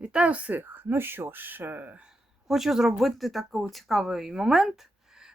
Вітаю всіх! Ну що ж, е, хочу зробити такий цікавий момент.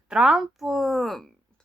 Трамп е,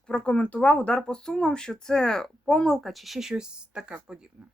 прокоментував удар по сумам, що це помилка чи ще щось таке подібне.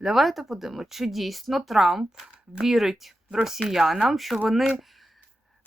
Давайте подивимося, чи дійсно Трамп вірить росіянам, що вони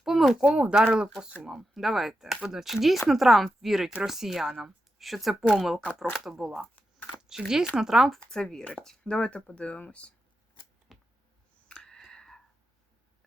помилково вдарили по сумам. Давайте подивимося, чи дійсно Трамп вірить росіянам, що це помилка просто була. Чи дійсно Трамп в це вірить? Давайте подивимось.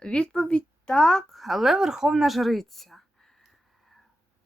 Відповідь так, але Верховна Жриця.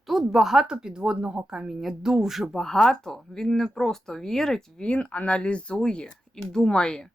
Тут багато підводного каміння, дуже багато. Він не просто вірить, він аналізує і думає.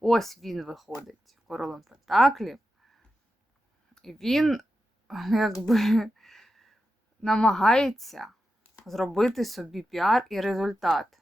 Ось він виходить королем Пентаклів. І він, якби, намагається зробити собі піар і результат.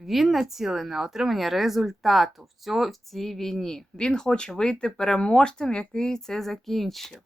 Він націлений на отримання результату в, цьо, в цій війні. Він хоче вийти переможцем, який це закінчив.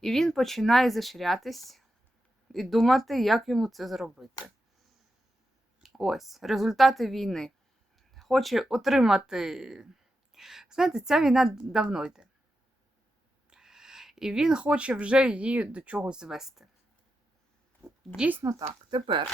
І він починає заширятись і думати, як йому це зробити. Ось, результати війни. Хоче отримати. Знаєте, ця війна давно йде. І він хоче вже її до чогось звести. Дійсно так. Тепер.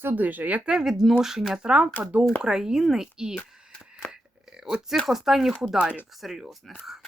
Сюди же, яке відношення Трампа до України і оцих останніх ударів серйозних?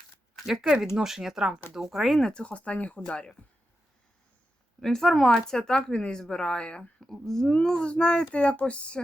Яке відношення Трампа до України цих останніх ударів? Інформація, так він і збирає. Ну, знаєте, якось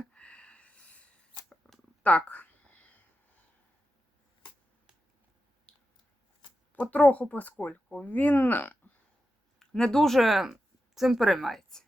так. Потроху поскольку. Він не дуже цим переймається.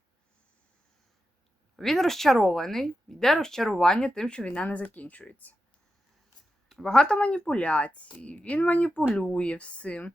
Він розчарований, йде розчарування тим, що війна не закінчується. Багато маніпуляцій, він маніпулює всім,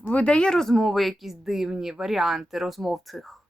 видає розмови якісь дивні, варіанти розмов цих,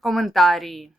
коментарі.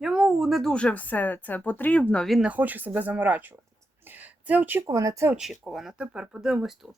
Йому не дуже все це потрібно, він не хоче себе заморачувати. Це очікувано, це очікувано. Тепер подивимось тут.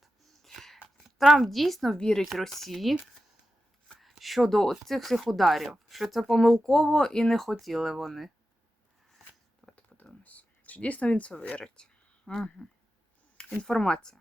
Трамп дійсно вірить Росії щодо цих всіх ударів, що це помилково і не хотіли вони. Давайте подивимось. Чи дійсно він це вірить? Угу. Інформація.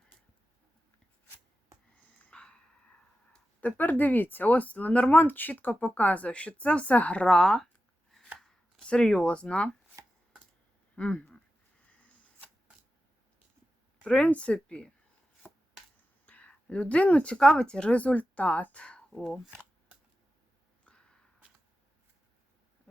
Тепер дивіться, ось Ленорман чітко показує, що це все гра серйозна. Угу. В принципі, людину цікавить результат. О.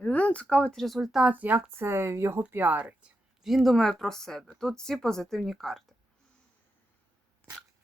Людину цікавить результат, як це його піарить. Він думає про себе. Тут всі позитивні карти.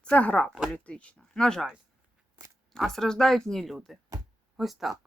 Це гра політична, на жаль. А страждають не люди. Ось так.